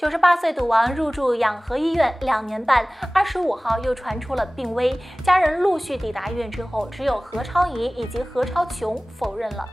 九十八岁赌王入住养和医院两年半，二十五号又传出了病危，家人陆续抵达医院之后，只有何超仪以及何超琼否认了。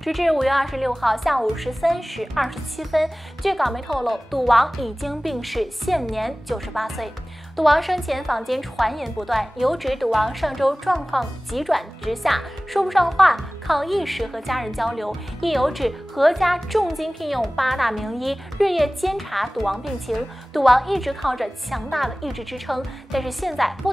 直至五月二十六号下午十三时二十七分，据港媒透露，赌王已经病逝，现年九十八岁。赌王生前坊间传言不断，有指赌王上周状况急转直下，说不上话，靠意识和家人交流；亦有指何家重金聘用八大名医，日夜监察赌王病情，赌王一直靠着强大的意志支撑，但是现在不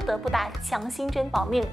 得不打强心针保命。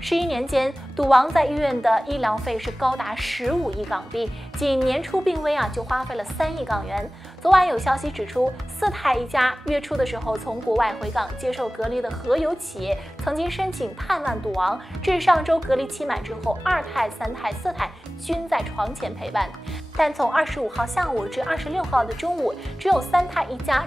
十一年间，赌王在医院的医疗费是高达十五亿港币，仅年初病危啊就花费了三亿港元。昨晚有消息指出，四太一家月初的时候从国外回港接受隔离的合油企业，曾经申请探望赌王，至上周隔离期满之后，二太、三太、四太均在床前陪伴。但从二十五号下午至二十六号的中午，只有三太一家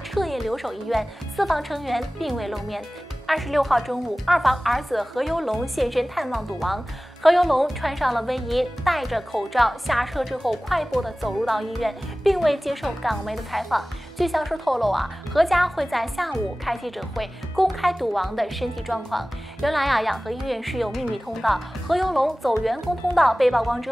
彻夜留守医院，四房成员并未露面。二十六号中午，二房儿子何猷龙现身探望赌王。何猷龙穿上了卫衣，戴着口罩，下车之后快步的走入到医院，并未接受港媒的采访。据消息透露啊，何家会在下午开记者会，公开赌王的身体状况。原来啊，养和医院是有秘密通道，何猷龙走员工通道被曝光之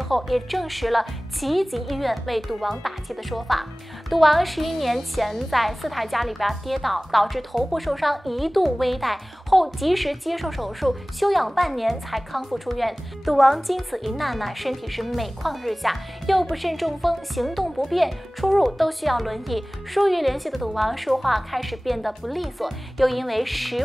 后，也证实了奇吉医院为赌王打气的说法。赌王十一年前在四太家里边跌倒，导致头部受伤，一度危殆，后及时接受手术，休养半年才康复出院。赌王经此一难呢，身体是每况日下，又不慎中风，行动不便，出入都需要轮椅。疏于联系的赌王说话开始变得不利索，又因为食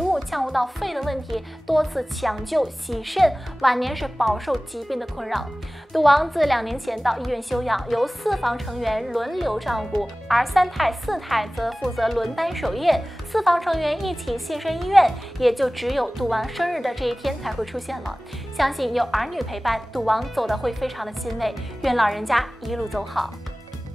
物呛入到肺的问题，多次抢救洗肾，晚年是饱受疾病的困扰。赌王自两年前到医院休养，由四房成员轮流照顾，而三太、四太则负责轮班守夜。四房成员一起现身医院，也就只有赌王生日的这一天才会出现了。相信有儿女陪伴，赌王走的会非常的欣慰。愿老人家一路走好。